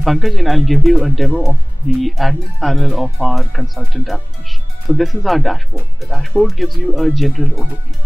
I'm Pankaj and I'll give you a demo of the admin panel of our consultant application. So this is our dashboard. The dashboard gives you a general overview.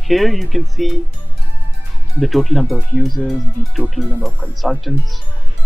Here you can see the total number of users, the total number of consultants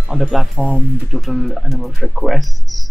on the platform, the total number of requests,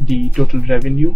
the total revenue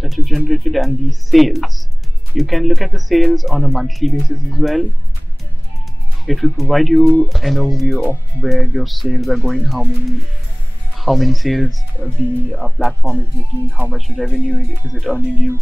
that you generated and the sales. You can look at the sales on a monthly basis as well it will provide you an overview of where your sales are going how many how many sales the uh, platform is making how much revenue is it earning you.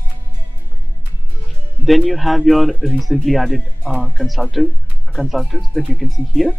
Then you have your recently added uh, consultant consultants that you can see here.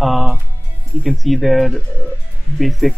Uh, you can see their uh, basic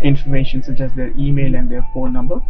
information such as their email and their phone number.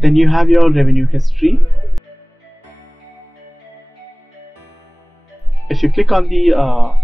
Then you have your revenue history if you click on the uh,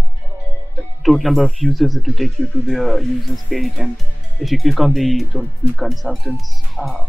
total number of users it will take you to the users page and if you click on the total consultants uh,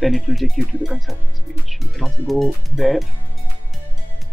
then it will take you to the consultants page. You can also go there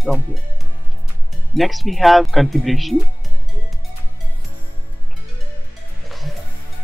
from here. Next we have configuration.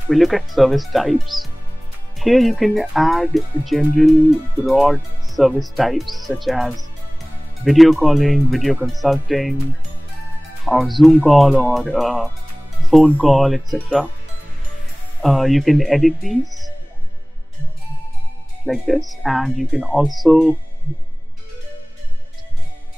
We look at service types. Here you can add general broad service types such as video calling, video consulting, or Zoom call or uh, phone call, etc. Uh, you can edit these like this, and you can also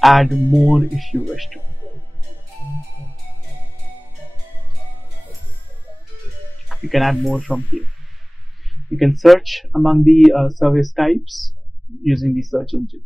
add more if you wish to. You can add more from here. You can search among the uh, service types using the search engine.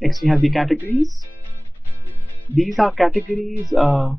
Next we have the categories. These are categories uh,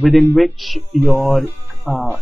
within which your, uh,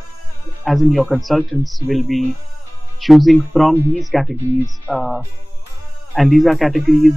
as in your consultants will be choosing from these categories uh, and these are categories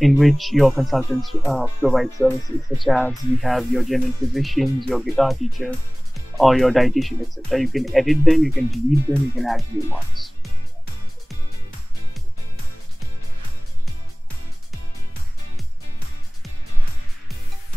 in which your consultants uh, provide services such as we have your general physicians, your guitar teacher or your dietitian etc. You can edit them, you can delete them, you can add new ones.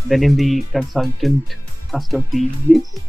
Then in the consultant custom field list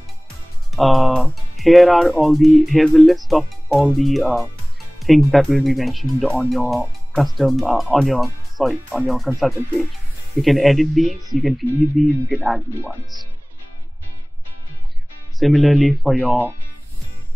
uh, here are all the here's a list of all the uh, things that will be mentioned on your custom uh, on your sorry on your consultant page. You can edit these you can delete these you can add new ones. Similarly for your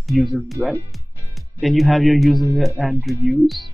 users as well. Then you have your users and reviews.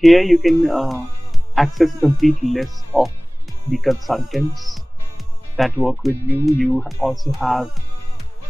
Here you can uh, access complete list of the consultants that work with you. You also have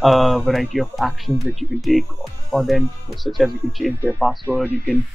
a variety of actions that you can take for them, such as you can change their password, you can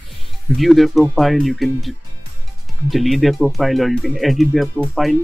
view their profile, you can delete their profile, or you can edit their profile.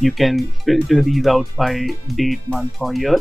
You can filter these out by date, month, or year.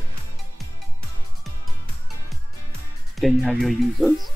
Then you have your users.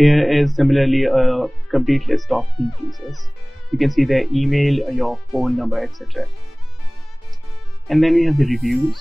Here is similarly a complete list of the users. You can see their email, your phone number, etc. And then we have the reviews.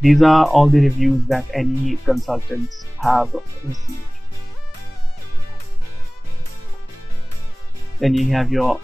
These are all the reviews that any consultants have received. Then you have your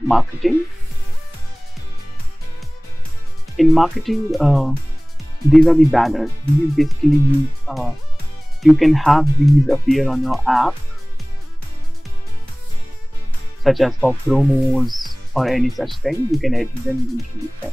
marketing. In marketing, uh, these are the banners. These basically use uh, you can have these appear on your app such as for promos or any such thing you can edit them them.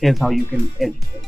Here's how you can edit them.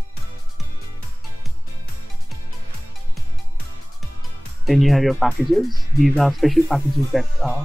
Then you have your packages. These are special packages that uh,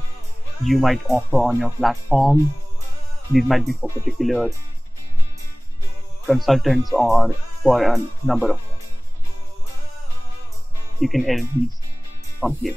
you might offer on your platform. These might be for particular consultants or for a number of them you can edit these from here.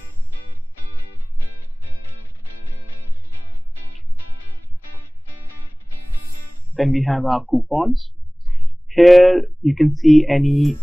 Then we have our coupons. Here you can see any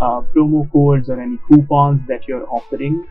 uh, promo codes or any coupons that you're offering.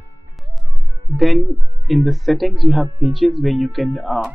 Then in the settings you have pages where you can uh,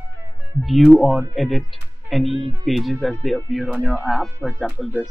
view or edit any pages as they appear on your app. For example, this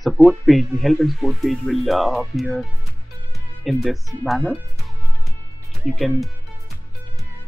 support page, the help and support page will uh, appear in this manner. You can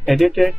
edit it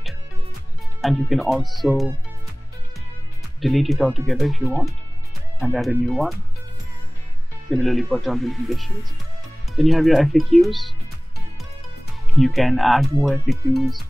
and you can also delete it altogether if you want and add a new one. Similarly for terms and conditions. Then you have your FAQs. You can add more FAQs.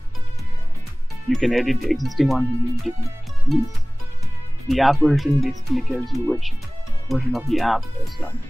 You can edit the existing ones and you delete these. The app version basically tells you which version of the app is running.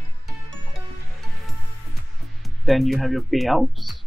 Then you have your payouts.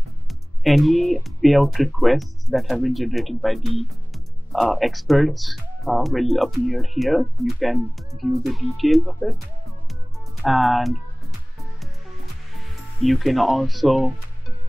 Any payout requests that have been generated by the uh, experts uh, will appear here. You can view the details of it and you can also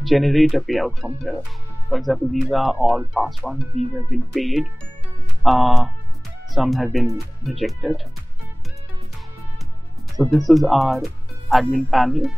generate a payout from here. For example, these are all past ones. These have been paid. Uh, some have been rejected. So this is our admin panel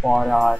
for our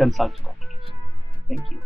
consultant application. Thank you.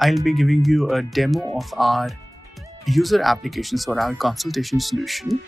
I'll be giving you a demo of our user applications for our consultation solution.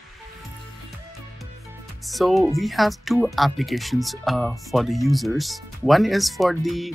So we have two applications uh, for the users. One is for the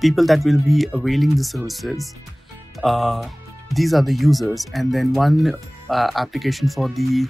people that will be availing the services. Uh, these are the users and then one uh, application for the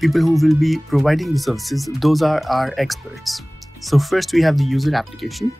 people who will be providing the services. Those are our experts. So first we have the user application.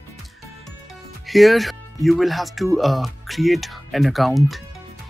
Here you will have to uh, create an account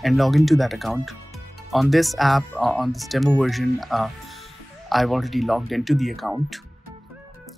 and log into that account. On this app, uh, on this demo version, uh, I've already logged into the account.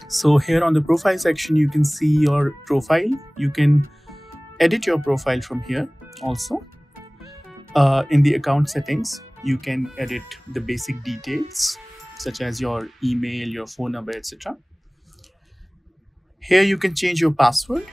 So here on the profile section, you can see your profile. You can edit your profile from here also. Uh, in the account settings, you can edit the basic details such as your email, your phone number, etc. Here you can change your password.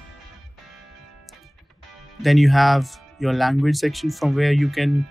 Then you have your language section from where you can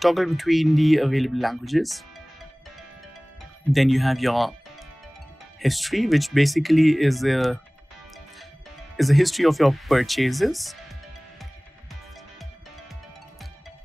toggle between the available languages. Then you have your history, which basically is a is a history of your purchases.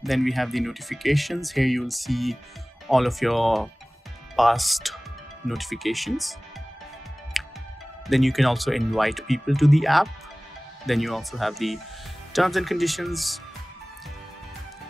Then we have the notifications. Here you will see all of your past notifications. Then you can also invite people to the app. Then you also have the terms and conditions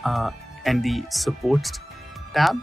uh, and the support tab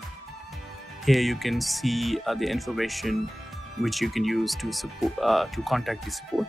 here you can see uh, the information which you can use to support uh, to contact the support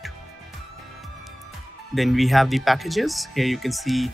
then we have the packages here you can see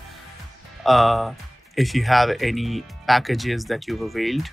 uh, if you have any packages that you've availed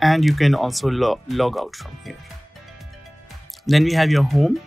and you can also lo log out from here then we have your home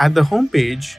At the home page,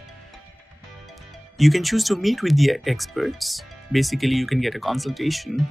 you can choose to meet with the experts. Basically, you can get a consultation.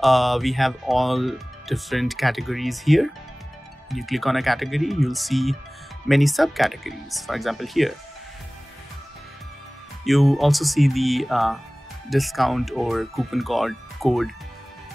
Uh, we have all different categories here. You click on a category, you'll see many subcategories. For example, here. You also see the uh, discount or coupon code, code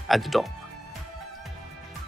at the top.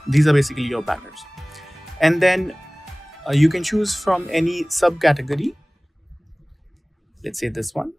These are basically your banners. And then uh, you can choose from any subcategory. Let's say this one.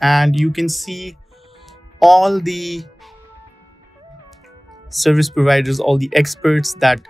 And you can see all the service providers, all the experts that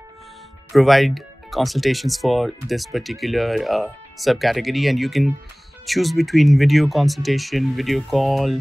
provide consultations for this particular uh, subcategory. And you can choose between video consultation, video call,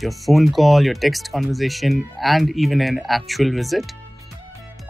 your phone call, your text conversation, and even an actual visit.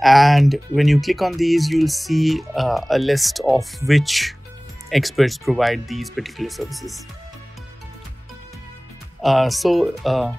And when you click on these you'll see uh, a list of which experts provide these particular services. Uh, so uh,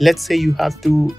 let's say you have to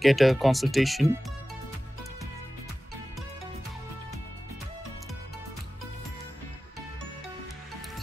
get a consultation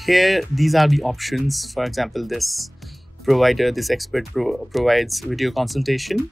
here these are the options for example this provider this expert pro provides video consultation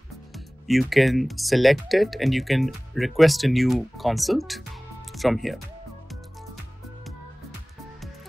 you can select it and you can request a new consult from here.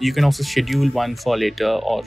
You can also schedule one for later or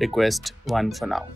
request one for now.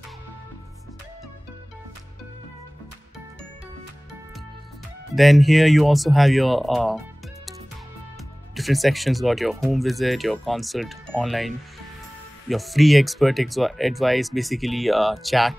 Then here you also have your uh, different sections about your home visit your consult online your free expert advice basically a chat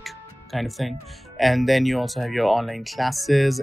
kind of thing. And then you also have your online classes.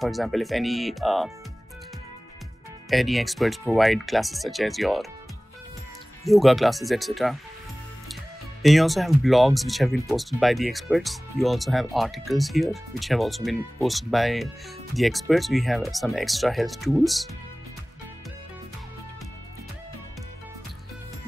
For example if any uh, any experts provide classes such as your yoga classes etc then you also have blogs which have been posted by the experts. You also have articles here which have also been posted by the experts. We have some extra health tools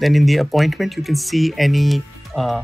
then in the appointment you can see any uh,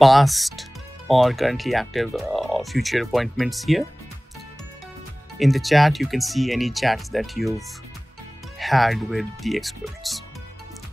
past or currently active uh, or future appointments here. In the chat you can see any chats that you've had with the experts.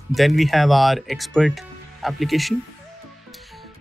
Then we have our expert application.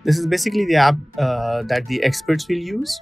This is basically the app uh, that the experts will use.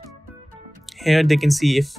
Here they can see if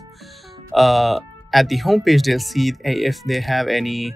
uh, at the home page they'll see if they have any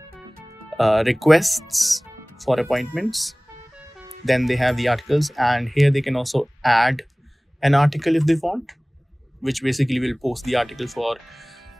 uh, requests for appointments. Then they have the articles and here they can also add an article if they want which basically will post the article for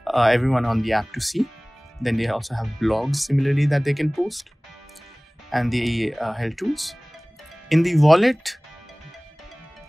uh, everyone on the app to see. Then they also have blogs similarly that they can post and the uh, health tools. In the wallet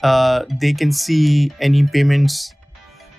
uh, they can see any payments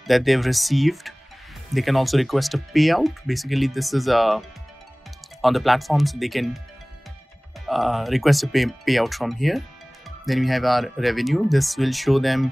that they've received. They can also request a payout. Basically this is a uh, on the platform, so they can uh, request a pay, payout from here. Then we have our revenue. This will show them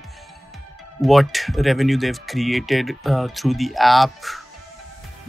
what revenue they've created uh, through the app.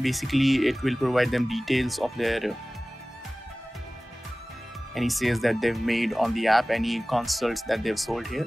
Basically it will provide them details of their any sales that they've made on the app any consults that they've sold here.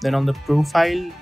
Then on the profile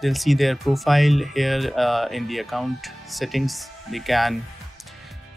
they'll see their profile here uh, in the account settings. They can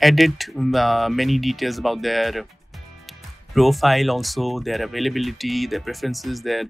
edit uh, many details about their profile also their availability their preferences their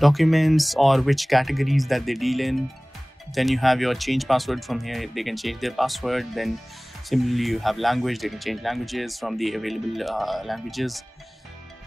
documents or which categories that they deal in. Then you have your change password from here they can change their password. Then similarly you have language they can change languages from the available uh, languages.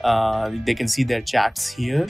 Uh, they can see their chats here.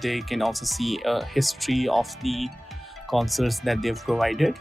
They can also see a history of the consults that they've provided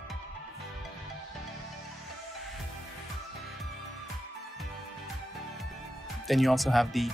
then you also have the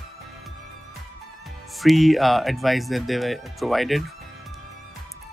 free uh, advice that they provided.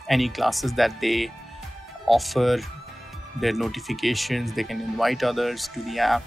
Any classes that they offer their notifications they can invite others to the app.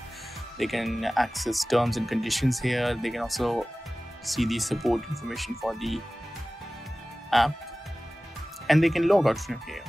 They can access terms and conditions here. They can also see the support information for the app. And they can log out from here.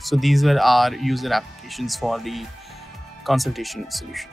So these were our user applications for the consultation solution.